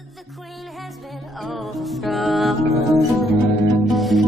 The queen has been overthrown,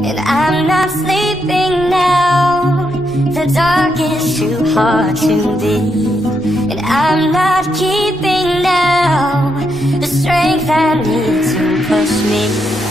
and I'm not sleeping now. The dark is too hard to beat, and I'm not keeping now the strength I need to push me.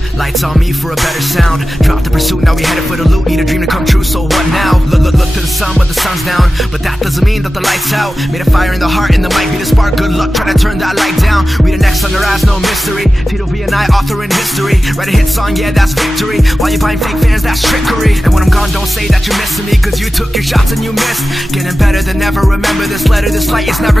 Lights on me for a better sound. Drop the pursuit, now we headed for the loot. Need a dream to come true, so what now? Look, look, look to the sun, but the sun's down. But that doesn't mean that the light's out. Made a fire in the heart, and the might be the spark. Good luck trying to turn that light down. We the next on their eyes, no mystery. Tito V and I, author in history. Write a hit song, yeah, that's victory. While you buying fake fans, that's trickery. And when I'm gone, don't say that you're missing me, cause you took your shots and you missed. Getting better than ever. Remember this letter, this light is never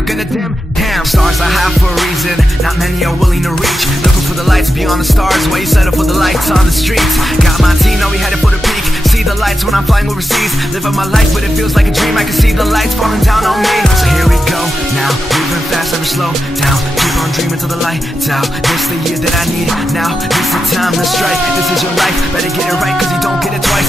gonna dim. Damn, stars I have for a reason. Not many are willing to reach. The lights beyond the stars. Why you settle for the lights on the streets? Got my team, now we headed for the peak. See the lights when I'm flying overseas. Out my life, but it feels like a dream. I can see the lights falling down on me. So here we go now. Moving fast, never slow down. Keep on dreaming till the lights out. This the year that I need now. This the time to strike. This is your life. Better get it right, cause you don't get it twice.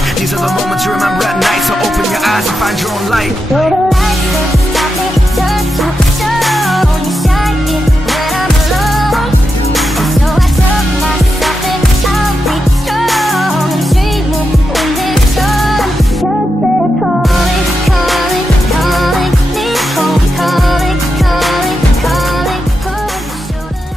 These are the moments you remember at night. So open your eyes and find your own light.